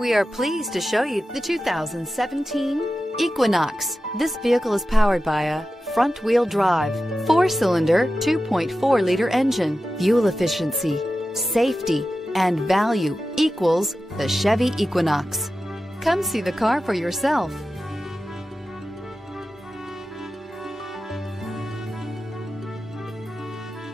We are pleased to show you the 2017 Equinox. This vehicle is powered by a front-wheel drive, four-cylinder, 2.4-liter engine. Fuel efficiency, safety, and value equals the Chevy Equinox. Come see the car for yourself.